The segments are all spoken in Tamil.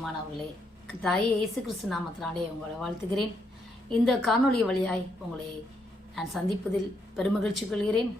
பிரியமானவர்களே தாயே இயேசு கிறிஸ்து நாமத்தினாலே உங்களை வாழ்த்துகிறேன். இந்த காணொளி வழியாய் உங்களை நான் சந்திப்பதில் பெருமகிழ்ச்சி கொள்கிறேன்.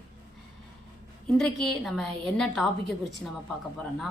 இன்றைக்கு நம்ம என்ன டாப்பிக்கை குறித்து நம்ம பார்க்க போகிறோன்னா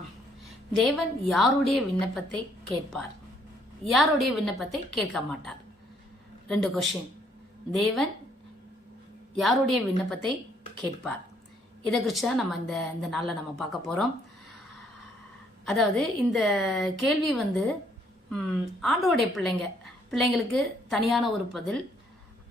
தேவன் யாருடைய விண்ணப்பத்தை கேட்பார்? யாருடைய விண்ணப்பத்தை கேட்க மாட்டார்? ரெண்டு கொஷின் தேவன் யாருடைய விண்ணப்பத்தை கேட்பார்? இதை குறித்து தான் நம்ம இந்த இந்த நாளில் நம்ம பார்க்க போகிறோம் அதாவது இந்த கேள்வி வந்து ஆண்டவருடைய பிள்ளைங்க பிள்ளைங்களுக்கு தனியான ஒரு பதில்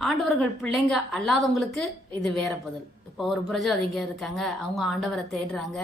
ஆண்டவர்கள் பிள்ளைங்க அல்லாதவங்களுக்கு இது வேற பதில். இப்போ ஒரு பிரஜாதிங்க இருக்காங்க அவங்க ஆண்டவரை தேடுறாங்க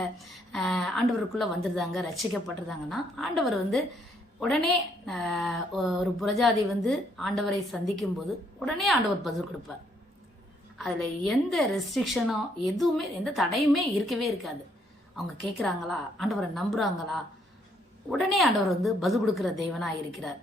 ஆண்டவருக்குள்ளே வந்துருந்தாங்க ரட்சிக்கப்பட்டிருந்தாங்கன்னா ஆண்டவர் வந்து உடனே ஒரு புரஜாதி வந்து ஆண்டவரை சந்திக்கும் போது உடனே ஆண்டவர் பதில் கொடுப்பார். அதில் எந்த ரெஸ்ட்ரிக்ஷனோ எதுவுமே எந்த தடையுமே இருக்கவே இருக்காது. அவங்க கேட்குறாங்களா ஆண்டவரை நம்புகிறாங்களா உடனே ஆண்டவர் வந்து பதில் கொடுக்குற தெய்வனாக இருக்கிறார்.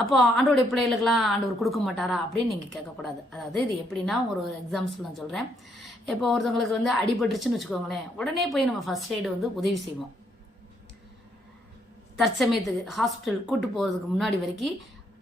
அப்போ ஆண்டவருடைய பிள்ளைகளுக்கெல்லாம் ஆண்டவர் கொடுக்க மாட்டாரா அப்படின்னு நீங்கள் கேட்கக்கூடாது. அதாவது இது எப்படின்னா ஒரு எக்ஸாம்பிள்ஸ் நான் சொல்கிறேன் இப்போ ஒருத்தவங்களுக்கு வந்து அடிபட்டுருச்சுன்னு வச்சுக்கோங்களேன். உடனே போய் நம்ம ஃபர்ஸ்ட் எய்டு வந்து உதவி செய்வோம். தற்சமயத்துக்கு ஹாஸ்பிட்டல் கூட்டு போகிறதுக்கு முன்னாடி வரைக்கும்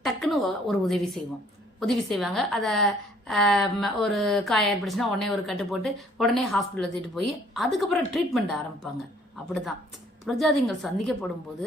டக்குன்னு ஒரு உதவி செய்வோம். உதவி செய்வாங்க. அதை ஒரு காயம் ஏற்பட்டுச்சுன்னா உடனே ஒரு கட்டு போட்டு உடனே ஹாஸ்பிட்டலில் தூக்கிட்டு போய் அதுக்கப்புறம் ட்ரீட்மெண்ட் ஆரம்பிப்பாங்க. அப்படி தான் பிரஜாதிகள் சந்திக்கப்படும் போது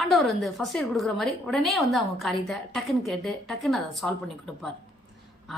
ஆண்டவர் வந்து ஃபஸ்ட் எய்ட் கொடுக்குற மாதிரி உடனே வந்து அவங்க காரியத்தை டக்குன்னு கேட்டு டக்குன்னு அதை சால்வ் பண்ணி கொடுப்பார்.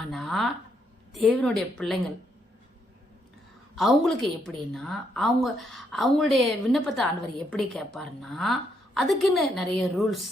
ஆனால் தேவனுடைய பிள்ளைங்கள் அவங்களுக்கு எப்படின்னா அவங்க அவங்களுடைய விண்ணப்பத்தை ஆண்டவர் எப்படி கேட்பாருன்னா அதுக்குன்னு நிறைய ரூல்ஸ்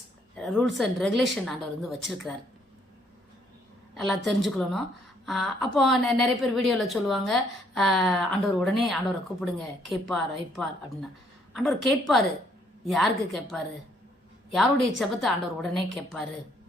ரூல்ஸ் அண்ட் ரெகுலேஷன் ஆண்டவர் வந்து வச்சுருக்கிறார். எல்லாம் தெரிஞ்சுக்கணும். அப்போ நெ- நிறைய பேர் வீடியோவில் சொல்லுவாங்க ஆண்டவர் உடனே ஆண்டவரை கூப்பிடுங்க கேட்பார் வைப்பார் அப்படின்னா. ஆண்டவர் கேட்பார். யாருக்கு கேட்பாரு? யாருடைய செபத்தை ஆண்டவர் உடனே கேட்பார்?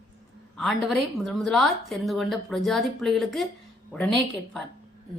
ஆண்டவரை முதல் முதலாக தெரிந்து கொண்ட பிரஜாதி பிள்ளைகளுக்கு உடனே கேட்பார்.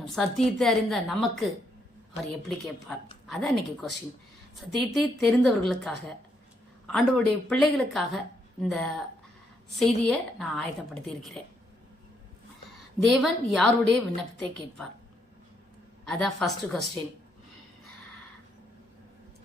சத்தியத்தை அறிந்த நமக்கு அவர் எப்படி கேட்பார்? அதான் இன்னைக்கு கொஸ்டின் சத்தியத்தை தெரிந்தவர்களுக்காக ஆண்டவருடைய பிள்ளைகளுக்காக இந்த செய்தியை நான் ஆயத்தப்படுத்தி இருக்கிறேன் தேவன் யாருடைய விண்ணப்பத்தை கேட்பார்? அதான் ஃபர்ஸ்ட் கொஸ்டின்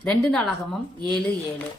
ரெண்டு நாளாகமும் ஏழு ஏழு.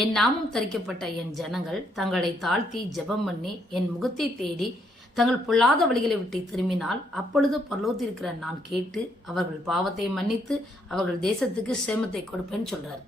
என் நாமம் தரிக்கப்பட்ட என் ஜனங்கள் தங்களை தாழ்த்தி ஜெபம் பண்ணி என் முகத்தை தேடி தங்கள் பொல்லாத வழிகளை விட்டு திரும்பினால் அப்பொழுது பரலோத்திருக்கிற நான் கேட்டு அவர்கள் பாவத்தை மன்னித்து அவர்கள் தேசத்துக்கு சேமத்தை கொடுப்பேன்னு சொல்றாரு.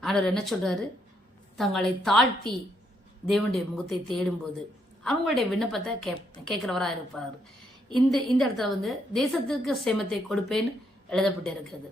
ஆனவர் என்ன சொல்றாரு? தங்களை தாழ்த்தி தேவனுடைய முகத்தை தேடும்போது அவங்களுடைய விண்ணப்பத்தை கேப் கேட்குறவராக இருப்பார். இந்த இந்த இடத்துல வந்து தேசத்திற்கு சேமத்தை கொடுப்பேன்னு எழுதப்பட்டு இருக்கிறது.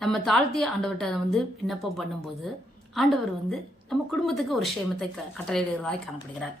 நம்ம தாழ்த்தி ஆண்டவர்கிட்ட வந்து விண்ணப்பம் பண்ணும்போது ஆண்டவர் வந்து நம்ம குடும்பத்துக்கு ஒரு சேமத்தை க கட்டளையிடுவதாய் காணப்படுகிறார்.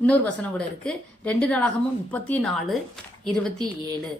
இன்னொரு வசனம் கூட இருக்குது ரெண்டு நாளாகமும் முப்பத்தி நாலு இருபத்தி ஏழு.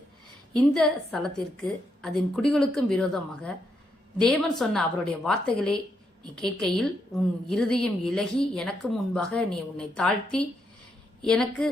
இந்த ஸ்தலத்திற்கு அதன் குடிகளுக்கும் விரோதமாக தேவன் சொன்ன அவருடைய வார்த்தைகளை நீ கேட்கையில் உன் இருதயம் இலகி எனக்கு முன்பாக நீ உன்னை தாழ்த்தி எனக்கு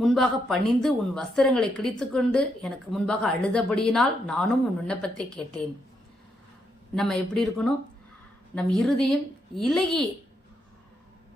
முன்பாக பணிந்து உன் வஸ்திரங்களை கிழித்துக்கொண்டு எனக்கு முன்பாக அழுதபடியினால் நானும் உன் விண்ணப்பத்தை கேட்டேன். நம்ம எப்படி இருக்கணும்? நம் இருதயம் இலகி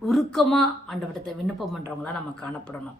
உருக்கமாக ஆண்டவட்டத்தை விண்ணப்பம் பண்ணுறவங்களாம் நம்ம காணப்படணும்.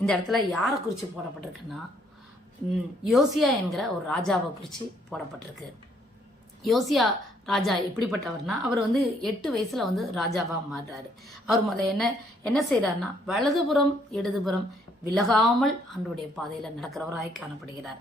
இந்த இடத்துல யாரை குறித்து போடப்பட்டிருக்குன்னா யோசியா என்கிற ஒரு ராஜாவை குறித்து போடப்பட்டிருக்கு. யோசியா ராஜா எப்படிப்பட்டவர்னா அவர் வந்து எட்டு வயசில் வந்து ராஜாவாக மாறுறாரு. அவர் முத என்ன என்ன செய்கிறாருன்னா வலதுபுறம் இடதுபுறம் விலகாமல் அன்றுடைய பாதையில் நடக்கிறவராய் காணப்படுகிறார்.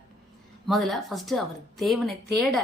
முதல்ல ஃபஸ்ட்டு அவர் தேவனை தேட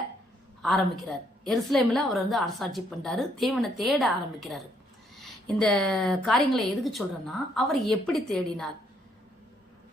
ஆரம்பிக்கிறார். எருசலேமில் அவர் வந்து அரசாட்சி பண்ணுறாரு தேவனை தேட ஆரம்பிக்கிறார். இந்த காரியங்களை எதுக்கு சொல்கிறேன்னா அவர் எப்படி தேடினார்?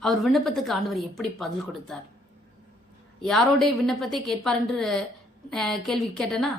அவர் விண்ணப்பத்துக்கு ஆண்டவர் எப்படி பதில் கொடுத்தார்? யாரோடைய விண்ணப்பத்தை கேட்பார் என்று கேள்வி கேட்டேன்னா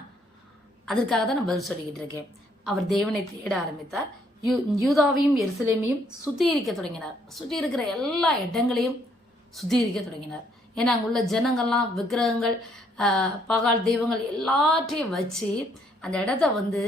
அதற்காக தான் நான் பதில் சொல்லிக்கிட்டு இருக்கேன். அவர் தேவனை தேட ஆரம்பித்தார். யூ யூதாவையும் எருசலேமையும் சுத்திகரிக்க தொடங்கினார். சுற்றி இருக்கிற எல்லா இடங்களையும் சுத்திகரிக்க தொடங்கினார். ஏன்னா அங்கே உள்ள ஜனங்கள்லாம் விக்கிரகங்கள் பகால் தெய்வங்கள் எல்லாற்றையும் வச்சு அந்த இடத்த வந்து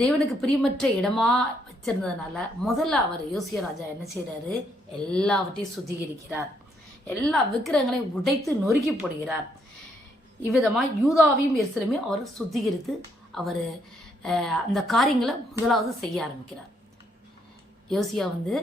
தேவனுக்கு பிரியமற்ற இடமா வச்சிருந்ததுனால முதல்ல அவர் யோசிய ராஜா என்ன செய்கிறாரு எல்லாவற்றையும் சுத்திகரிக்கிறார். எல்லா விக்கிரகங்களையும் உடைத்து நொறுக்கி போடுகிறார். இவ்விதமாக யூதாவையும் எருசலேமையும் அவர் சுத்திகரித்து அவர் அந்த காரியங்களை முதலாவது செய்ய ஆரம்பிக்கிறார். யோசியா வந்து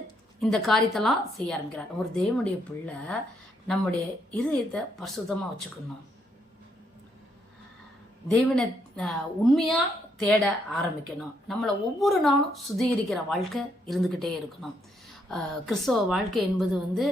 இந்த காரியத்தெல்லாம் செய்ய ஆரம்பிக்கிறார். ஒரு தேவனுடைய பிள்ளை நம்முடைய இதயத்தை பரிசுத்தமாக வச்சுக்கணும். தெய்வனை உண்மையாக தேட ஆரம்பிக்கணும். நம்மளை ஒவ்வொரு நாளும் சுத்திகரிக்கிற வாழ்க்கை இருந்துக்கிட்டே இருக்கணும். கிறிஸ்தவ வாழ்க்கை என்பது வந்து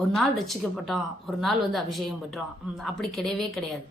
ஒரு நாள் ரசிக்கப்பட்டோம் ஒரு நாள் வந்து அபிஷேகம் பெற்றோம் அப்படி கிடையவே கிடையாது.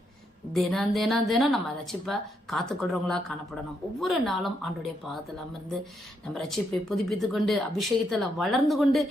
தினம் தினம் தினம் நம்ம ரட்சிப்பை காத்துக்கொள்றவங்களா காணப்படணும். ஒவ்வொரு நாளும் ஆண்டுடைய பாதத்தில் அமர்ந்து நம்ம ரட்சிப்பை புதுப்பித்து கொண்டு அபிஷேகத்தில் வளர்ந்து கொண்டு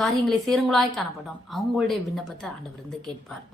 காரியங்களை செய்கிறவங்களாய் காணப்படும் அவங்களுடைய விண்ணப்பத்தை ஆண்டவர் வந்து கேட்பார்.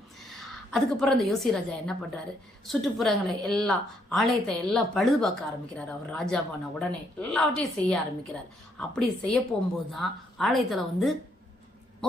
அதுக்கப்புறம் அந்த யோசி ராஜா என்ன பண்ணுறாரு சுற்றுப்புறங்களை எல்லாம் ஆலயத்தை எல்லாம் பழுது பார்க்க ஆரம்பிக்கிறார். அவர் ராஜா போன உடனே எல்லாவற்றையும் செய்ய ஆரம்பிக்கிறார். அப்படி செய்ய போகும்போது தான் ஆலயத்தில் வந்து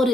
ஒரு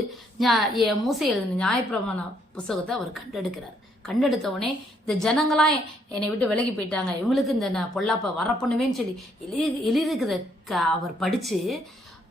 மூசை எழுதின நியாயப்பிரமாண புஸ்தகத்தை அவர் கண்டெடுக்கிறார். கண்டெடுத்த உடனே இந்த ஜனங்களாம் என்னை விட்டு விலகி போயிட்டாங்க. இவங்களுக்கு இந்த நான் பொல்லாப்பை வர சொல்லி எழுதி எழுதிக்கிறத க அவர் படித்து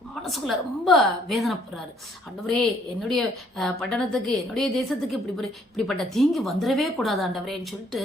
மனசுக்குள்ளே ரொம்ப வேதனைப்படுறாரு. ஆண்டவரே என்னுடைய பட்டணத்துக்கு என்னுடைய தேசத்துக்கு இப்படி இப்படிப்பட்ட தீங்கு வந்துடவே கூடாது ஆண்டவரேன்னு சொல்லிட்டு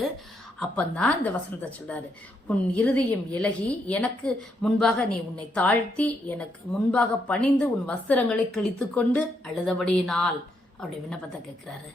அப்பந்தான் இந்த வசனத்தை சொல்கிறாரு உன் இருதயம் இலகி எனக்கு முன்பாக நீ உன்னை தாழ்த்தி எனக்கு முன்பாக பணிந்து உன் வஸ்திரங்களை கிழித்து கொண்டு அழுதபடியினால் அப்படி விண்ணப்பத்தை கேட்குறாரு.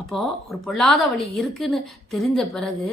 அப்போது ஒரு பொல்லாத வழி இருக்குன்னு தெரிந்த பிறகு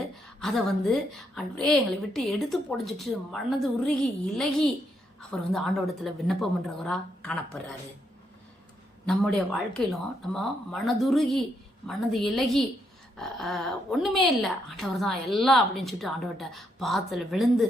அதை வந்து அன்றே எங்களை விட்டு எடுத்து பொடிஞ்சிட்டு மனது உருகி இலகி அவர் வந்து ஆண்டவடத்தில் விண்ணப்பம் பண்ணுறவராக காணப்படுறாரு. நம்முடைய வாழ்க்கையிலும் நம்ம மனதுருகி மனது இலகி ஒன்றுமே இல்லை. ஆண்டவர் தான் எல்லாம் அப்படின்னு சொல்லிட்டு ஆண்டவர்கிட்ட பாத்தில் விழுந்து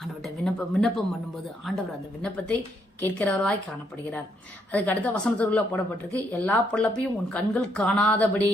ஆண்டவர்கிட்ட விண்ணப்பம் விண்ணப்பம் பண்ணும்போது ஆண்டவர் அந்த விண்ணப்பத்தை கேட்கிறவராய் காணப்படுகிறார். அதுக்கு அடுத்த வசனத்திற்குள்ளே போடப்பட்டிருக்கு எல்லா பொல்லப்பையும் உன் கண்கள் காணாதபடி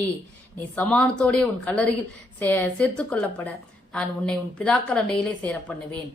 நீ சமானத்தோடே உன் கல்லறையில் சே சேர்த்து கொள்ளப்பட. நான் உன்னை உன் பிதாக்கள் அண்டையிலே சேர பண்ணுவேன்.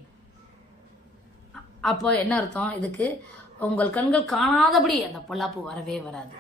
அப்போ என்ன அர்த்தம்? இதுக்கு உங்கள் கண்கள் காணாதபடி அந்த பொல்லாப்பு வரவே வராது.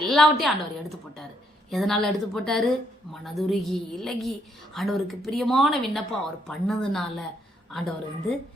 எல்லாவற்றையும் ஆண்டவர் எடுத்து போட்டார். எதனால எடுத்து போட்டார்? மனதுருகி இலகி. ஆண்டவருக்கு பிரியமான விண்ணப்பம் அவர் பண்ணதுனால ஆண்டவர் வந்து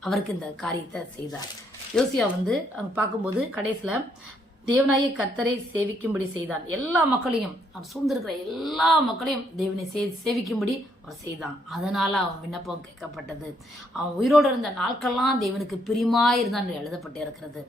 அவருக்கு இந்த காரியத்தை செய்தார். யோசியா வந்து அங்கே பார்க்கும்போது கடைசியில் தேவனாய கர்த்தரை சேவிக்கும்படி செய்தான். எல்லா மக்களையும் அவர் சூழ்ந்திருக்கிற எல்லா மக்களையும் தேவனை சே சேவிக்கும்படி அவர் செய்தான். அதனால அவன் விண்ணப்பம் கேட்கப்பட்டது. அவன் உயிரோடு இருந்த நாட்கள்லாம் தேவனுக்கு பிரியமாய் இருந்தான் எழுதப்பட்டு இருக்கிறது.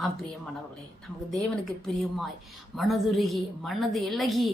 ஆ பிரியமானவர்களே நமக்கு தேவனுக்கு பிரியமாய் மனதுருகி மனது இலகி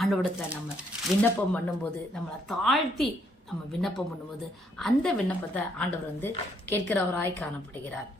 ஆண்டவடத்தில் நம்ம விண்ணப்பம் பண்ணும்போது நம்மளை தாழ்த்தி நம்ம விண்ணப்பம் பண்ணும்போது அந்த விண்ணப்பத்தை ஆண்டவர் வந்து கேட்கிறவராய் காணப்படுகிறார்.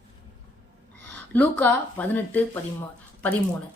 லூக்கா பதினெட்டு பதிமூ பதிமூணு.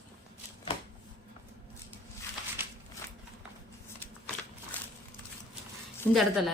இந்த இடத்துல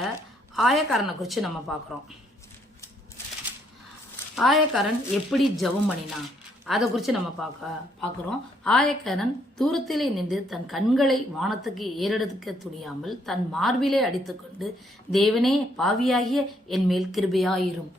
ஆயக்காரனை குறித்து நம்ம பார்க்குறோம் ஆயக்காரன் எப்படி ஜெபம் பண்ணினான் அதை குறித்து நம்ம பார்க்க பார்க்குறோம் ஆயக்காரன் தூரத்திலே நின்று தன் கண்களை வானத்துக்கு ஏறெடுக்க துணியாமல் தன் மார்பிலே அடித்துக்கொண்டு தேவனே பாவியாகிய என் மேல் கிருபையாயிரும்.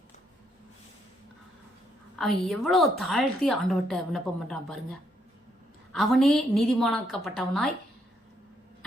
அவன் எவ்வளோ தாழ்த்தி ஆண்டவர்கிட்ட விண்ணப்பம் பண்ணுறான் பாருங்க. அவனே நீதிமானாக்கப்பட்டவனாய்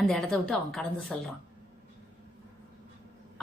அந்த இடத்த விட்டு அவன் கடந்து செல்கிறான்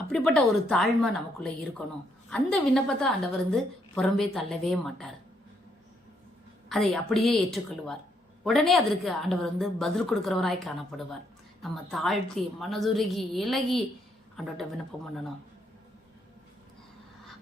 அப்படிப்பட்ட ஒரு தாழ்மை நமக்குள்ளே இருக்கணும். அந்த விண்ணப்பத்தை ஆண்டவர் வந்து புறம்பே தள்ளவே மாட்டார். அதை அப்படியே ஏற்றுக்கொள்வார். உடனே அதற்கு ஆண்டவர் வந்து பதில் கொடுக்குறவராய் காணப்படுவார். நம்ம தாழ்த்தி மனதுருகி இலகி ஆண்டவர்கிட்ட விண்ணப்பம் பண்ணணும்.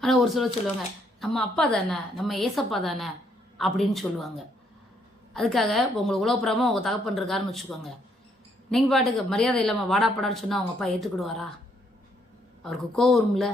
ஆனால் ஒரு சிலர் சொல்லுவாங்க நம்ம அப்பா தானே நம்ம ஏசப்பா தானே அப்படின்னு சொல்லுவாங்க. அதுக்காக இப்போ உங்களுக்கு உலகப்புறமா உங்கள் தகப்பன் இருக்காருன்னு வச்சுக்கோங்க. நீங்கள் பாட்டுக்கு மரியாதை இல்லாமல் வாடாப்படான்னு சொன்னால் அவங்க அப்பா ஏற்றுக்கிடுவாரா அவருக்கு கோவரும்ல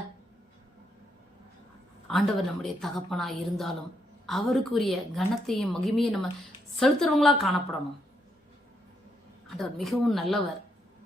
ஆண்டவர் நம்முடைய தகப்பனாக இருந்தாலும் அவருக்குரிய கனத்தையும் மகிமையும் நம்ம செலுத்துகிறவங்களாக காணப்படணும். ஆண்டவர் மிகவும் நல்லவர்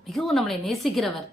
மிகவும் நம்மளை நேசிக்கிறவர்.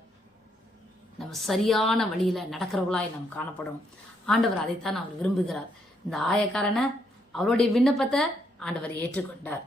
நம்ம சரியான வழியில் நடக்கிறவர்களாய் நாம் காணப்படணும். ஆண்டவர் அதைத்தான் அவர் விரும்புகிறார். இந்த ஆயக்காரனை அவருடைய விண்ணப்பத்தை ஆண்டவர் ஏற்றுக்கொண்டார்.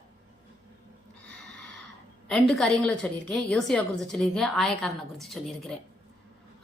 ரெண்டு காரியங்களை சொல்லியிருக்கேன். யோசியா குறித்து சொல்லியிருக்கேன் ஆயக்காரனை குறித்து சொல்லியிருக்கிறேன்.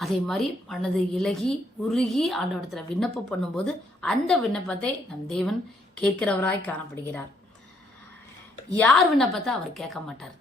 அதே மாதிரி மனது இலகி உருகி ஆண்டவரத்தில் விண்ணப்பம் பண்ணும்போது அந்த விண்ணப்பத்தை நம் தேவன் கேட்கிறவராய் காணப்படுகிறார். யார் விண்ணப்பத்தை அவர் கேட்க மாட்டார்?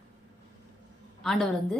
ஆண்டவர் வந்து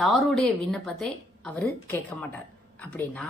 யாருடைய விண்ணப்பத்தை அவர் கேட்க மாட்டார். அப்படின்னா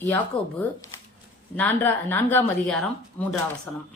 யாக்கோபு நான்கா நான்காம் அதிகாரம் மூன்றாம் வசனம்.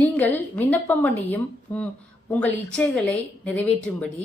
நீங்கள் விண்ணப்பம் பண்ணியும் உங்கள் இச்சைகளை நிறைவேற்றும்படி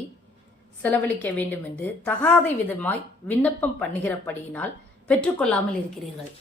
செலவழிக்க வேண்டும் என்று தகாத விதமாய் விண்ணப்பம் பண்ணுகிறபடியினால் பெற்றுக்கொள்ளாமல் இருக்கிறீர்கள்.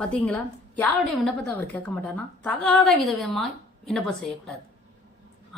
பார்த்தீங்களா யாருடைய விண்ணப்பத்தை அவர் கேட்க மாட்டார்னா தகாத விதவிதமாய் விண்ணப்பம் செய்யக்கூடாது.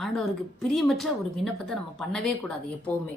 ஆண்டவருக்கு பிரியமற்ற ஒரு விண்ணப்பத்தை நம்ம பண்ணவே கூடாது எப்போவுமே.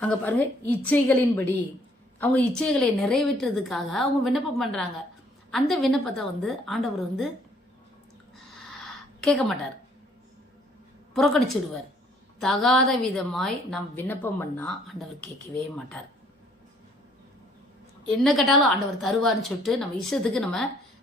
அங்கே பாருங்க இச்சைகளின்படி. அவங்க இச்சைகளை நிறைவேற்றுறதுக்காக அவங்க விண்ணப்பம் பண்ணுறாங்க அந்த விண்ணப்பத்தை வந்து ஆண்டவர் வந்து கேட்க மாட்டார். புறக்கணிச்சுடுவார். தகாத விதமாய் நாம் விண்ணப்பம் பண்ணால் ஆண்டவர் கேட்கவே மாட்டார். என்ன கேட்டாலும் ஆண்டவர் தருவார்னு சொல்லிட்டு நம்ம இஷ்டத்துக்கு நம்ம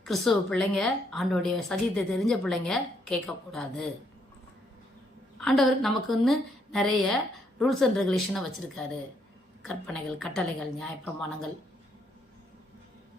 கிறிஸ்துவ பிள்ளைங்க ஆண்டவருடைய சத்தியத்தை தெரிஞ்ச பிள்ளைங்க கேட்கக்கூடாது. ஆண்டவர் நமக்கு வந்து நிறைய ரூல்ஸ் அண்ட் ரெகுலேஷனை வச்சுருக்காரு. கற்பனைகள் கட்டளைகள் நியாயப்பிரமாணங்கள்.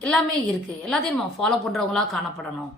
எல்லாமே இருக்குது எல்லாத்தையும் நம்ம ஃபாலோ பண்ணுறவங்களா காணப்படணும்.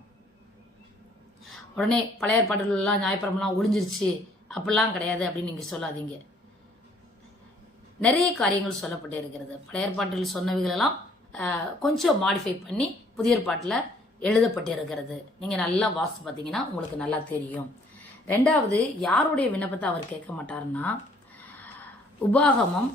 உடனே பழைய பாடல்கள்லாம் நியாயப்பிரமெல்லாம் ஒளிஞ்சிருச்சு. அப்படிலாம் கிடையாது அப்படின்னு நீங்கள் சொல்லாதீங்க. நிறைய காரியங்கள் சொல்லப்பட்டு இருக்கிறது. பழைய ஏற்பாட்டில் சொன்னவைகளெல்லாம் கொஞ்சம் மாடிஃபை பண்ணி புதிய ஏற்பாட்டில் எழுதப்பட்டு இருக்கிறது. நீங்கள் நல்லா வாசித்து பார்த்தீங்கன்னா உங்களுக்கு நல்லா தெரியும். ரெண்டாவது யாருடைய விண்ணப்பத்தை அவர் கேட்க மாட்டார்னா உபாகமம்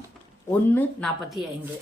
ஒன்று நாற்பத்தி ஐந்து.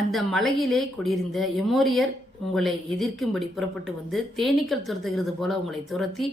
அந்த மலையிலே குடியிருந்த எமோரியர் உங்களை எதிர்க்கும்படி புறப்பட்டு வந்து தேனீக்கள் துரத்துகிறது போல உங்களை துரத்தி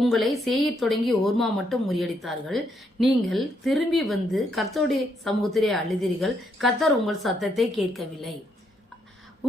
உங்களை செய்யத் தொடங்கி ஓர்மா மட்டும் முறியடித்தார்கள். நீங்கள் திரும்பி வந்து கர்த்தருடைய சமூகத்திலே அழுதீர்கள். கர்த்தர் உங்கள் சத்தத்தை கேட்கவில்லை.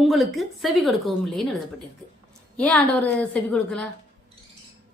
உங்களுக்கு செவி கொடுக்கவும் இல்லைன்னு எழுதப்பட்டிருக்கு. ஏன் ஆண்டவர் செவி கொடுக்கல?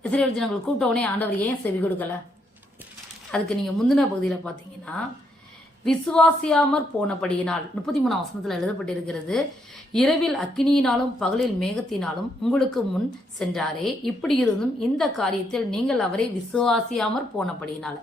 இஸ்ரேல் ஜனங்கள் கூப்பிட்ட உடனே ஆண்டவர் ஏன் செவி கொடுக்கல? அதுக்கு நீங்கள் முந்தின பகுதியில் பார்த்தீங்கன்னா விசுவாசியாமற் போனபடியினால். முப்பத்தி மூணாம் வசனத்தில் எழுதப்பட்டிருக்கிறது இரவில் அக்கினியினாலும் பகலில் மேகத்தினாலும் உங்களுக்கு முன் சென்றாரே. இப்படி இருந்தும் இந்த காரியத்தில் நீங்கள் அவரை விசுவாசியாமற் போனபடியினால்.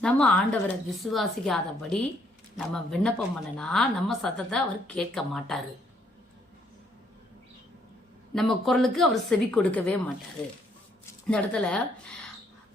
நம்ம ஆண்டவரை விசுவாசிக்காதபடி நம்ம விண்ணப்பம் பண்ணனா நம்ம சத்தத்தை அவர் கேட்க மாட்டார். நம்ம குரலுக்கு அவர் செவி கொடுக்கவே மாட்டார். இந்த இடத்துல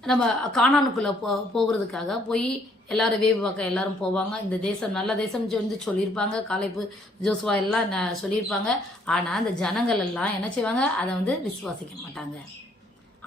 நம்ம காணானுக்குள்ளே போ போகிறதுக்காக போய் எல்லாரும் வேவு பார்க்க எல்லாரும் போவாங்க. இந்த தேசம் நல்ல தேசம் வந்து சொல்லியிருப்பாங்க. காலைப்பு ஜோசுவா எல்லாம் ந- சொல்லியிருப்பாங்க. ஆனால் அந்த ஜனங்கள் எல்லாம் என்ன செய்வாங்க? அதை வந்து விசுவாசிக்க மாட்டாங்க.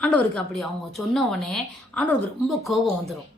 ஆண்டவருக்கு அப்படி அவங்க சொன்ன உடனே ஆண்டவருக்கு ரொம்ப கோபம் வந்துடும்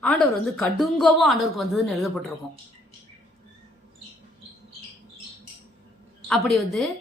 ஆண்டவர் வந்து கடுங்கோபம் ஆண்டவருக்கு வந்ததுன்னு எழுதப்பட்டிருக்கும். அப்படி வந்து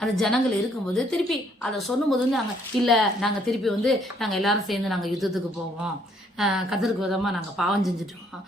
அந்த ஜனங்கள் இருக்கும்போது திருப்பி அதை சொல்லும்போது வந்து நாங்கள் இல்லை நாங்கள் திருப்பி வந்து நாங்கள் எல்லாரும் சேர்ந்து நாங்கள் யுத்தத்துக்கு போவோம். அஹ் விதமாக நாங்கள் பாவம் செஞ்சுட்டோம்.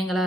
எங்களை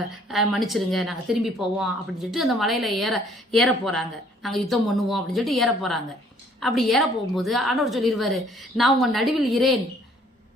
மன்னிச்சிடுங்க நாங்கள் திரும்பி போவோம். அப்படின்னு சொல்லிட்டு அந்த மலையில் ஏற ஏற போகிறாங்க நாங்கள் யுத்தம் பண்ணுவோம். அப்படின்னு சொல்லிட்டு ஏற போகிறாங்க அப்படி ஏற போகும்போது ஆண்டவர் சொல்லிடுவார் நான் உங்கள் நடுவில் இரேன்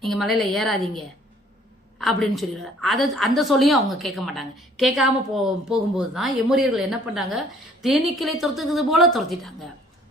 நீங்கள் மலையில் ஏறாதீங்க. அப்படின்னு சொல்லிடுவார் அதை அந்த சொல்லியும் அவங்க கேட்க மாட்டாங்க. கேட்காம போ போகும்போது தான் எமோரியர்கள் என்ன பண்ணுறாங்க தேனீக்களை துரத்துக்கிறது போல துரத்திட்டாங்க.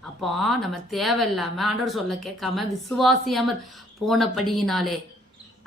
அப்போ நம்ம தேவையில்லாமல் ஆண்டவர் சொல்ல கேட்காம விசுவாசியாமல் போனபடியினாலே.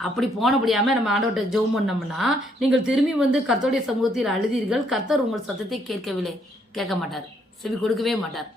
அப்படி போனபடியாமல் நம்ம ஆண்டவர்கிட்ட ஜெபம் பண்ணோம்னா நீங்கள் திரும்பி வந்து கர்த்தருடைய சமூகத்தில் அழுதீர்கள். கர்த்தர் உங்கள் சத்தத்தை கேட்கவில்லை. கேட்க மாட்டார். செவி கொடுக்கவே மாட்டார்.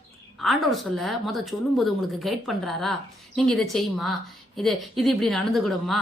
ஆண்டவர் சொல்ல மொதல் சொல்லும்போது உங்களுக்கு கைட் பண்ணுறாரா நீங்கள் இதை செய்யுமா? இது இது இப்படி நடந்துக்கிடுமா?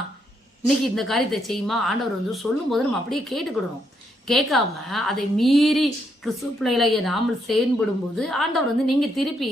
இன்னைக்கு இந்த காரியத்தை செய்யுமா? ஆண்டவர் வந்து சொல்லும்போது நம்ம அப்படியே கேட்டுக்கிடணும். கேட்காம அதை மீறி கிறிஸ்துவ பிள்ளைகளாகிய நாமல் செயல்படும்போது ஆண்டவர் வந்து நீங்கள் திருப்பி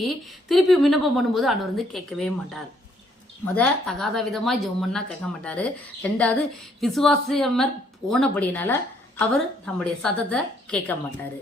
திருப்பி விண்ணப்பம் பண்ணும்போது ஆண்டவர் வந்து கேட்கவே மாட்டார். முத தகாத விதமாக ஜெபம் கேட்க மாட்டார். ரெண்டாவது விசுவாசியமர் போனபடினால அவர் நம்முடைய சத்தத்தை கேட்க மாட்டார்.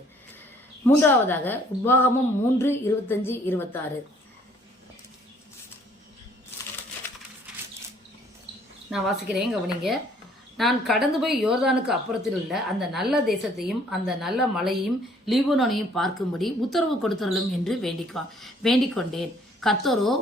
மூன்றாவதாக உபாகமம் மூன்று இருபத்தஞ்சு இருபத்தாறு. நான் வாசிக்கிறேன் கவனிங்க. நான் கடந்து போய் யோர்தானுக்கு அப்புறத்தில் உள்ள அந்த நல்ல தேசத்தையும் அந்த நல்ல மலையையும் லீபனோனையும் பார்க்கும்படி உத்தரவு கொடுத்தருளும் என்று வேண்டிக்கோ வேண்டிக் கொண்டேன்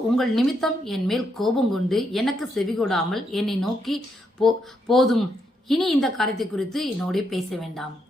உங்கள் நிமித்தம் என் மேல் கோபம் கொண்டு எனக்கு செவிகொடாமல் என்னை நோக்கி போ போதும். இனி இந்த காரியத்தை குறித்து என்னோட பேச வேண்டாம்.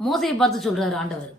மோசையை பார்த்து சொல்றாரு ஆண்டவர்.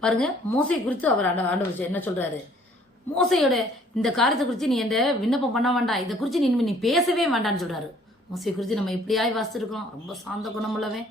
பாருங்க மோசை குறித்து அவர் ஆண்ட- ஆண்டவர் என்ன சொல்றாரு? மோசையோட இந்த காரியத்தை குறித்து நீ என்ற விண்ணப்பம் பண்ண வேண்டாம். இதை குறித்து நீ நீ பேசவே வேண்டாம்னு சொல்றாரு. மோசை குறித்து நம்ம எப்படியாய் வாசிச்சிருக்கோம். ரொம்ப சாந்த குணமுள்ளவன்.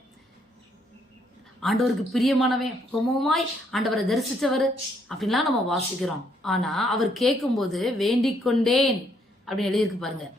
ஆண்டவருக்கு பிரியமானவன். முகமுமாய் ஆண்டவரை தரிசித்தவர் அப்படின்லாம் நம்ம வாசிக்கிறோம். ஆனால் அவர் கேட்கும்போது வேண்டிக் கொண்டேன் அப்படின்னு எழுதியிருக்கு பாருங்க.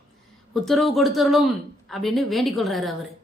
உத்தரவு கொடுத்துருளும் அப்படின்னு வேண்டிக் கொள்கிறாரு அவர்.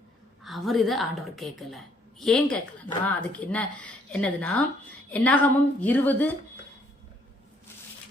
அவர் இதை ஆண்டவர் கேட்கல. ஏன் கேட்கலன்னா அதுக்கு என்ன என்னதுன்னா என்னாகமும் இருபது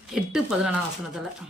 எட்டு பதினொன்றாம் வசனத்தில்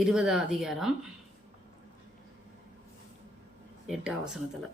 இருபதாம் அதிகாரம் எட்டாம் வசனத்தில்.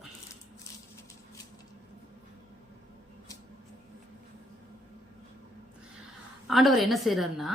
ஆண்டவர் என்ன செய்கிறாருன்னா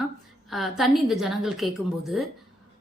தண்ணி இந்த ஜனங்கள் கேட்கும்போது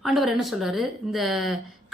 ஆண்டவர் என்ன சொல்கிறாரு இந்த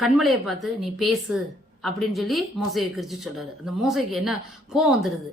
கண்மலையை பார்த்து நீ பேசு அப்படின்னு சொல்லி மோசையை குறித்து சொல்கிறாரு அந்த மோசைக்கு என்ன கோவம் வந்துடுது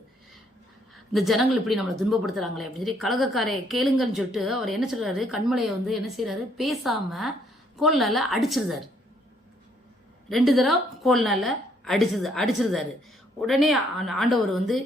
இந்த ஜனங்கள் இப்படி நம்மளை துன்பப்படுத்துறாங்களே அப்படின்னு சொல்லி கழகக்காரை கேளுங்கன்னு சொல்லிட்டு அவர் என்ன சொல்கிறாரு கண்மலையை வந்து என்ன செய்கிறாரு பேசாமல் கோல்னால அடிச்சிருந்தாரு. ரெண்டு தடவை கோல்னால அடிச்சது அடிச்சிருந்தாரு. உடனே ஆண்டவர் வந்து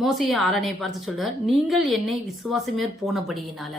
மோசையும் ஆரானையை பார்த்து சொல்றார் நீங்கள் என்னை விசுவாசமேற் போனபடியினால.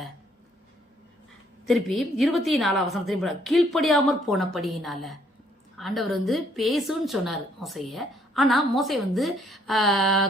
திருப்பி இருபத்தி நாலாம் அவசரம் திருப்பி கீழ்ப்படியாமற் போனபடியினால. ஆண்டவர் வந்து பேசுன்னு சொன்னார் மோசைய. ஆனால் மோசை வந்து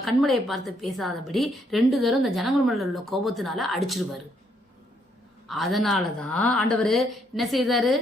கண்மலையை பார்த்து பேசாதபடி ரெண்டு தரம் இந்த ஜனங்கள் மேல உள்ள கோபத்தினால அடிச்சிருவாரு. அதனால தான் ஆண்டவர் என்ன செய்தாரு?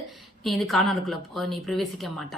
நீ இது காணானுக்குள்ள போ நீ பிரவேசிக்க மாட்ட.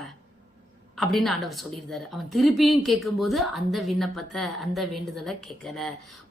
அப்படின்னு ஆண்டவர் சொல்லியிருந்தாரு. அவன் திருப்பியும் கேட்கும்போது அந்த விண்ணப்பத்தை அந்த வேண்டுதலை கேட்கல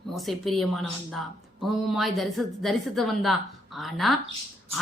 மோசை பிரியமானவன் தான். முகமுமாய் தரிசி தரிசித்தவன் தான். ஆனால்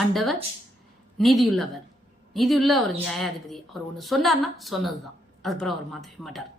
ஆண்டவர் நீதியுள்ளவர். நீதியுள்ள ஒரு நியாயாதிபதி. அவர் ஒன்று சொன்னார்னா சொன்னது தான் அதுக்கப்புறம் அவர் மாற்றவே மாட்டார்.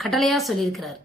கட்டளையாக சொல்லியிருக்கிறார்.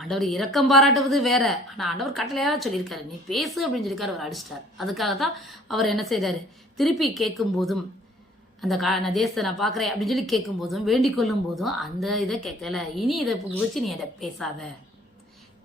ஆண்டவர் இரக்கம் பாராட்டுவது வேற. ஆனால் ஆண்டவர் கட்டளையாக சொல்லியிருக்காரு. நீ பேசு அப்படின்னு சொல்லியிருக்காரு அவர் அடிச்சிட்டார். அதுக்காக தான் அவர் என்ன செய்கிறாரு திருப்பி கேட்கும் போதும் அந்த கா நான் தேசத்தை நான் பார்க்குறேன் அப்படின்னு சொல்லி கேட்கும் போதும் வேண்டிக் கொள்ளும் போதும் அந்த இதை கேட்கல. இனி இதை வச்சு நீ அதை பேசாத.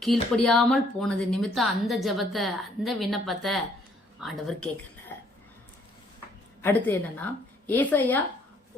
கீழ்ப்படியாமல் போனது நிமித்தம் அந்த ஜெபத்தை அந்த விண்ணப்பத்தை ஆண்டவர் கேட்கல. அடுத்து என்னன்னா ஏசையா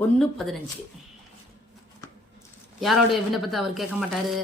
ஒன்று பதினஞ்சு. யாரோடைய விண்ணப்பத்தை அவர் கேட்க மாட்டாரு?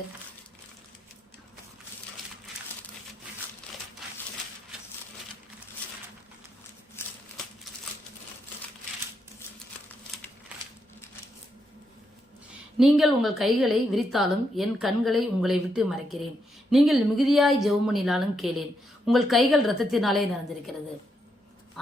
நீங்கள் உங்கள் கைகளை விரித்தாலும் என் கண்களை உங்களை விட்டு மறைக்கிறேன். நீங்கள் மிகுதியாய் ஜெவமணினாலும் கேளேன். உங்கள் கைகள் ரத்தத்தினாலே நடந்திருக்கிறது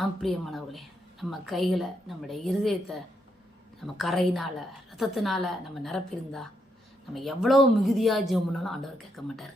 ஆம் பிரியமானவர்களே நம்ம கைகளை நம்முடைய இருதயத்தை நம்ம கரையினால் ரத்தத்தினால் நம்ம நிரப்பியிருந்தா நம்ம எவ்வளோ மிகுதியாக ஜெவமுனாலும் ஆண்டவர் கேட்க மாட்டார்.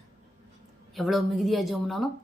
எவ்வளோ மிகுதியாக ஜெவமுனாலும்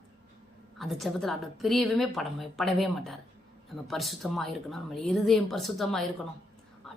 அந்த செபத்தில் ஆண்டவர் பெரியவுமே படமே படவே மாட்டார். நம்ம பரிசுத்தமாக இருக்கணும் நம்ம இருதயம் பரிசுத்தமாக இருக்கணும்.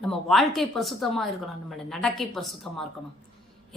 நம்ம வாழ்க்கை பரிசுத்தமாக இருக்கணும் நம்மளோட நடக்கை பரிசுத்தமாக இருக்கணும்.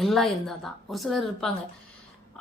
எல்லாம் இருந்தால் தான் ஒரு சிலர் இருப்பாங்க.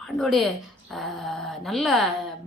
ஆண்டோடைய நல்ல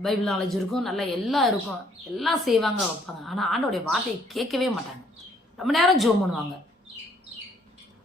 பைபிள் நாலேஜ் இருக்கும் நல்ல எல்லாம் இருக்கும். எல்லாம் செய்வாங்க வைப்பாங்க. ஆனால் ஆண்டோடைய வார்த்தையை கேட்கவே மாட்டாங்க. ரொம்ப நேரம் ஜோம் பண்ணுவாங்க.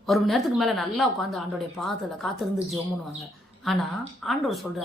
ஒரு மணி நேரத்துக்கு மேலே நல்லா உட்காந்து ஆண்டோடைய பாதத்தில் காத்திருந்து ஜோம் பண்ணுவாங்க. ஆனால் ஆண்டவர் சொல்கிற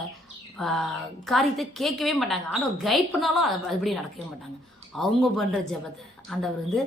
காரியத்தை கேட்கவே மாட்டாங்க. ஆண்டவர் கைட் பண்ணாலும் அது அப்படியே நடக்கவே மாட்டாங்க. அவங்க பண்ணுற ஜெபத்தை ஆண்டவர் வந்து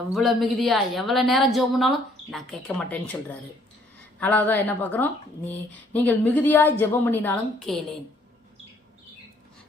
எவ்வளோ மிகுதியாக எவ்வளோ நேரம் ஜெபம் பண்ணாலும் நான் கேட்க மாட்டேன்னு சொல்கிறாரு நாலாவதாக என்ன பார்க்குறோம்? நீ நீங்கள் மிகுதியாக ஜெபம் பண்ணினாலும் கேளேன்.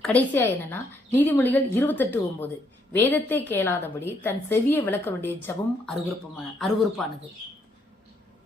கடைசியாக என்னென்னா நீதிமொழிகள் இருபத்தெட்டு ஒம்பது வேதத்தை கேளாதபடி தன் செவியை விளக்க வேண்டிய ஜெபம் அருவருப்பமான அருவருப்பானது.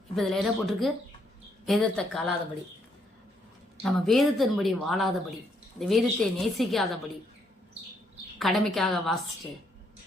இப்போ இதில் என்ன போட்டிருக்கு? வேதத்தை காலாதபடி நம்ம வேதத்தின்படி வாழாதபடி இந்த வேதத்தை நேசிக்காதபடி கடமைக்காக வாசிச்சுட்டு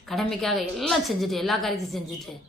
கடமைக்காக எல்லாம் செஞ்சுட்டு எல்லா காரியத்தையும் செஞ்சுட்டு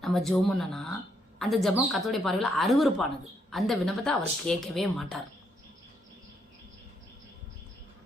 நம்ம ஜோமுன்னா அந்த ஜெபம் கத்தோடைய பார்வையில் அருவருப்பானது. அந்த விண்ணப்பத்தை அவர் கேட்கவே மாட்டார்.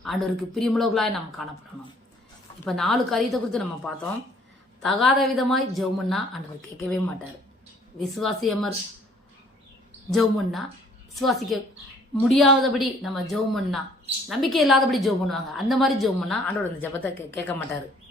ஆண்டவருக்கு பிரியமுலகளாய் நாம் காணப்படணும். இப்போ நாலு காரியத்தை குறித்து நம்ம பார்த்தோம். தகாத விதமாய் ஜெபம்னா ஆண்டவர் கேட்கவே மாட்டார். விசுவாசியமர் ஜெபம்னா விசுவாசிக்க முடியாதபடி நம்ம ஜெபம் நம்பிக்கை இல்லாதபடி ஜெபம் பண்ணுவாங்க. அந்த மாதிரி ஜெபம் பண்ணா ஆண்டவர் அந்த ஜெபத்தை கே- கேட்க மாட்டார்.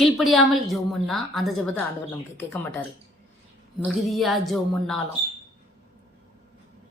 கீழ்ப்படியாமல் ஜோமுன்னா அந்த ஜெபத்தை ஆண்டவர் நமக்கு கேட்க மாட்டார். மிகுதியா ஜோமுன்னாலும்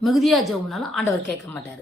மிகுதியாக மிகுதியா ஆண்டவர் கேட்க மாட்டார்.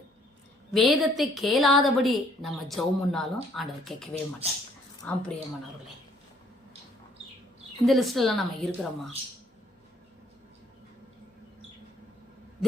வேதத்தை கேளாதபடி நம்ம ஜெபம் ஆண்டவர் கேட்கவே மாட்டார். ஆம் பிரியமானவர்களே இந்த லிஸ்ட்லாம் நம்ம இருக்கிறோமா?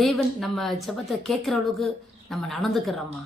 தேவன் நம்ம ஜெபத்தை கேட்குற அளவுக்கு நம்ம நடந்துக்கிறோமா?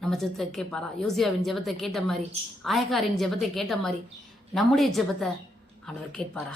நம்ம ஜபத்தை கேட்பாரா? யோசியாவின் ஜெபத்தை கேட்ட மாதிரி ஆயக்காரின் ஜெபத்தை கேட்ட மாதிரி நம்முடைய ஜெபத்தை ஆண்டவர் கேட்பாரா?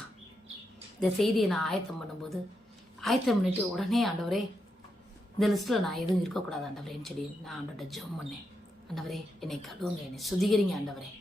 இந்த செய்தியை நான் ஆயத்தம் பண்ணும்போது ஆயத்தம் பண்ணிட்டு உடனே ஆண்டவரே இந்த லிஸ்ட்டில் நான் எதுவும் இருக்கக்கூடாது ஆண்டவரேன்னு சொல்லி நான் ஆண்டோட ஜெபம் பண்ணேன். ஆண்டவரே என்னை கழுவுங்க என்னை சுதிகரிங்க ஆண்டவரே.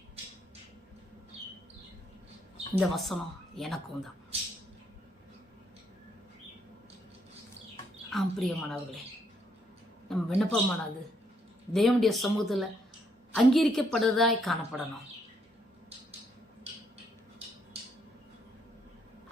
இந்த வசனம் எனக்கும் தான். ஆம் பிரியமானவர்களே நம்ம விண்ணப்பமானது தேவனுடைய சமூகத்தில் அங்கீகரிக்கப்படுறதாய் காணப்படணும்.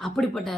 அப்படிப்பட்ட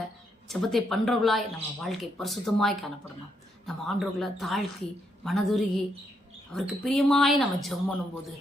ஜெபத்தை பண்ணுறவளாய் நம்ம வாழ்க்கை பரிசுத்தமாய் காணப்படணும். நம்ம ஆண்டவர்களை தாழ்த்தி மனதுருகி அவருக்கு பிரியமாய் நம்ம ஜெபம் பண்ணும்போது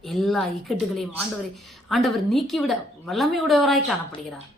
எல்லா இக்கட்டுகளையும் ஆண்டவரை ஆண்டவர் நீக்கிவிட வல்லமையுடையவராய் காணப்படுகிறார்.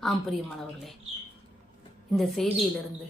ஆம் பிரியமானவர்களே இந்த செய்தியிலிருந்து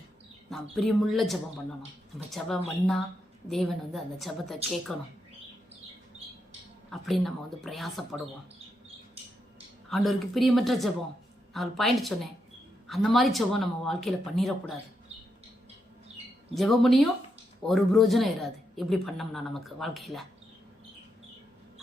நாம் பிரியமுள்ள ஜெபம் பண்ணணும். நம்ம ஜெபம் பண்ணால் தேவன் வந்து அந்த ஜெபத்தை கேட்கணும். அப்படின்னு நம்ம வந்து பிரயாசப்படுவோம். ஆண்டவருக்கு பிரியமற்ற ஜெபம். நான் பாயிண்ட் சொன்னேன். அந்த மாதிரி ஜெபம் நம்ம வாழ்க்கையில் பண்ணிடக்கூடாது. ஜெபம் பண்ணியும் ஒரு புரோஜனம் இராது. இப்படி பண்ணோம்னா நமக்கு வாழ்க்கையில்.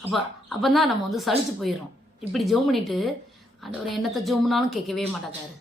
அப்போ அப்போ தான் நம்ம வந்து சளிச்சு போயிடுறோம். இப்படி ஜெபம் பண்ணிட்டு ஆண்டவர் என்னத்தை ஜெபம் பண்ணாலும் கேட்கவே மாட்டாக்காரு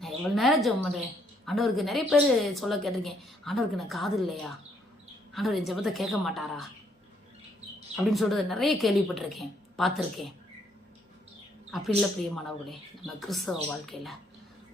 நான் எவ்வளோ நேரம் ஜெபம் பண்ணுறேன் ஆண்டவருக்கு நிறைய பேர் சொல்ல கேட்டிருக்கேன். ஆண்டவருக்கு நான் காது இல்லையா? ஆண்டவர் என் ஜெபத்தை கேட்க மாட்டாரா? அப்படின்னு சொல்கிறது நிறைய கேள்விப்பட்டிருக்கேன். பார்த்துருக்கேன். அப்படி இல்லை பிரியமானவர்களே நம்ம கிறிஸ்தவ வாழ்க்கையில்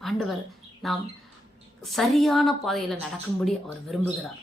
ஆண்டவர் நாம் சரியான பாதையில் நடக்கும்படி அவர் விரும்புகிறார்.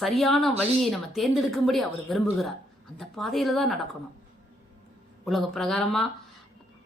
சரியான வழியை நம்ம தேர்ந்தெடுக்கும்படி அவர் விரும்புகிறார். அந்த பாதையில் தான் நடக்கணும். உலக பிரகாரமாக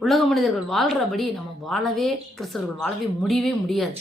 உலக மனிதர்கள் வாழ்கிறபடி நம்ம வாழவே கிறிஸ்தவர்கள் வாழவே முடியவே முடியாது.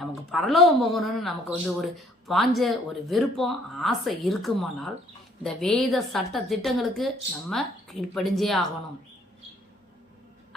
நமக்கு பரலோகம் போகணும்னு நமக்கு வந்து ஒரு பாஞ்ச ஒரு விருப்பம் ஆசை இருக்குமானால் இந்த வேத சட்ட திட்டங்களுக்கு நம்ம கீழ்ப்படிஞ்சே ஆகணும்.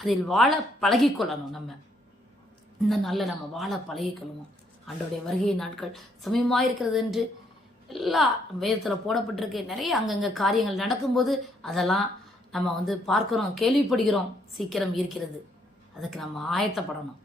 அதில் வாழ பழகிக்கொள்ளணும் நம்ம. இந்த நாளில் நம்ம வாழ பழகிக்கொள்ளுவோம் ஆண்டோடைய வருகை நாட்கள் சமயமாக இருக்கிறது என்று எல்லா வேதத்தில் போடப்பட்டிருக்கு. நிறைய அங்கங்கே காரியங்கள் நடக்கும்போது அதெல்லாம் நம்ம வந்து பார்க்குறோம் கேள்விப்படுகிறோம். சீக்கிரம் இருக்கிறது. அதுக்கு நம்ம ஆயத்தப்படணும்.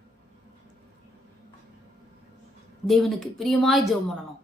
தேவனுக்கு பிரியமாய் ஜெபம் பண்ணணும்.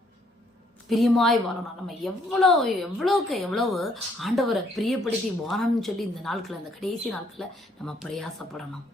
பிரியமாய் வாழணும். நம்ம எவ்வளோ எவ்வளோக்கு எவ்வளவு ஆண்டவரை பிரியப்படுத்தி வாழணும்னு சொல்லி இந்த நாட்களில் இந்த கடைசி நாட்களில் நம்ம பிரயாசப்படணும்.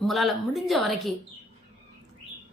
உங்களால் முடிஞ்ச வரைக்கும்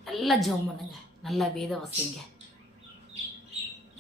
நல்லா ஜெபம் பண்ணுங்க. நல்லா வேத வசிங்க.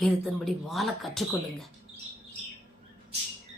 வேதத்தின்படி வாழ கற்றுக்கொள்ளுங்க.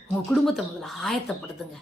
உங்கள் குடும்பத்தை முதல்ல ஆயத்தப்படுத்துங்க.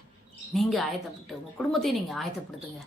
நீங்கள் ஆயத்தப்பட்டு உங்கள் குடும்பத்தையும் நீங்கள் ஆயத்தப்படுத்துங்க.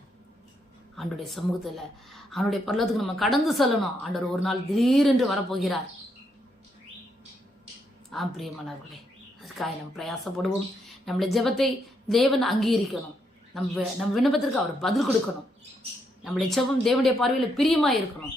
ஆண்டுடைய சமூகத்தில் அவனுடைய பரலத்துக்கு நம்ம கடந்து செல்லணும். ஆண்டவர் ஒரு நாள் திடீரென்று வரப்போகிறார். ஆம் பிரியமானவர்களே அதுக்காக நம்ம பிரயாசப்படுவோம். நம்முடைய ஜெபத்தை தேவன் அங்கீகரிக்கணும். நம்ம நம் விண்ணப்பத்திற்கு அவர் பதில் கொடுக்கணும். நம்முடைய ஜெபம் தேவனுடைய பார்வையில் பிரியமாக இருக்கணும்.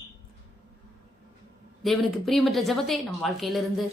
தேவனுக்கு பிரியமற்ற ஜெபத்தை நம் வாழ்க்கையிலிருந்து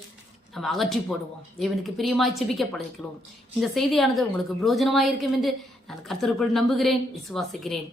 நம்ம அகற்றி போடுவோம். தேவனுக்கு பிரியமாய் செபிக்க இந்த செய்தியானது உங்களுக்கு புரோஜனமாக இருக்கும் என்று நான் கர்த்தருக்குள் நம்புகிறேன் விசுவாசிக்கிறேன்.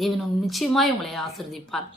தேவன் நிச்சயமாய் உங்களை ஆசிர்வதிப்பார்.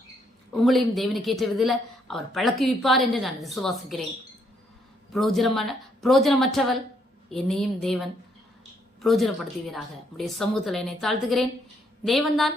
உங்களையும் தேவனை ஏற்ற விதில் அவர் பழக்குவிப்பார் என்று நான் விசுவாசிக்கிறேன். புரோஜனமான புரோஜனமற்றவள் என்னையும் தேவன் புரோஜனப்படுத்துவீராக. உடைய சமூகத்தில் என்னை தாழ்த்துகிறேன். தேவன் தான்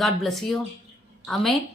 காட் பிளஸ் யூ அமேன்